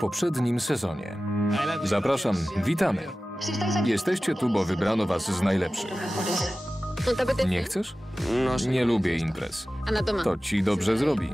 poprzednim sezonie. Zapraszam, witamy. Jesteście tu, bo wybrano was z najlepszych. Nie chcesz? Nie lubię imprez. To ci dobrze zrobi.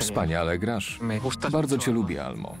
Wspaniale grasz. Bardzo cię lubię, Almo.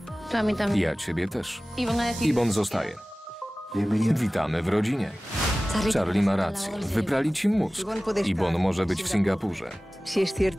Ja ciebie też. Ibon zostaje. Witamy w rodzinie. Charlie ma rację. Wyprali ci mózg. Ibon może być w Singapurze.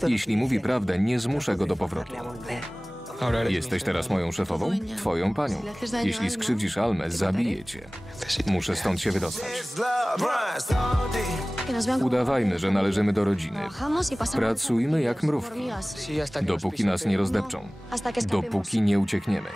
Jeśli mówi prawdę, nie zmuszę go do powrotu. Jesteś teraz moją szefową? Twoją panią. Jeśli skrzywdzisz Almę, zabiję cię. Muszę stąd się wydostać. Udawajmy, że należymy do rodziny. Pracujmy jak mrówki. Dopóki nas nie rozdepczą. Dopóki nie uciekniemy.